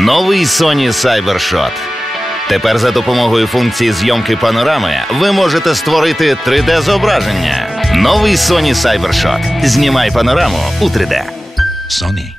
Новий Sony CyberShot. Тепер за допомогою функції зйомки панорами ви можете створити 3D-зображення. Новий Sony CyberShot. Знімай панораму у 3D. Sony.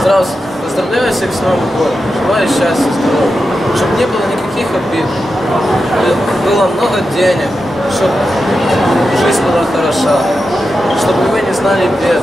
Здравствуйте. Поздравляю всех с Новым годом. Желаю счастья, здоровья. Чтобы не было никаких обид. Бы- Было много денег. Чтобы жизнь была хороша. Чтобы вы не знали бед.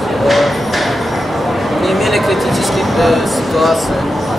distinta tipo situação.